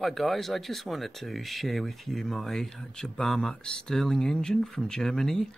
Hi guys, I just wanted to share with you my Jabama Stirling engine from Germany.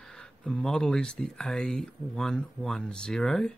The model is the A110.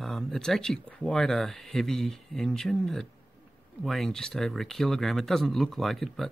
Um, it's actually quite a heavy engine, weighing just over a kilogram. It doesn't look like it, but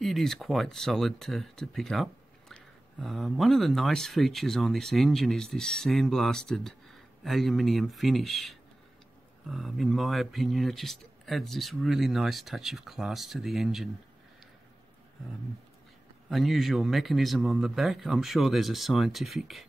it is quite solid to, to pick up. Um, one of the nice features on this engine is this sandblasted aluminium finish. Um, in my opinion, it just adds this really nice touch of class to the engine. Um, unusual mechanism on the back. I'm sure there's a scientific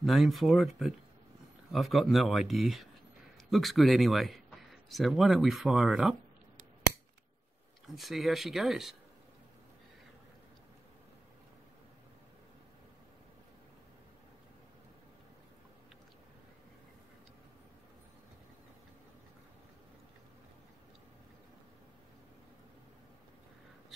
name for it, but I've got no idea. Looks good anyway. So why don't we fire it up and see how she goes.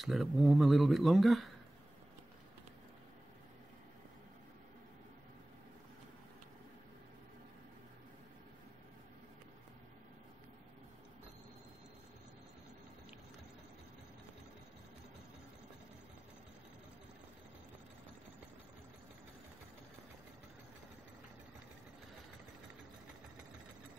Just let it warm a little bit longer.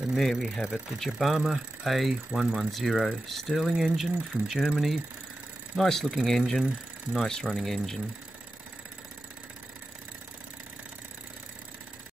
And there we have it, the Jabama A110 Stirling engine from Germany. Nice looking engine, nice running engine.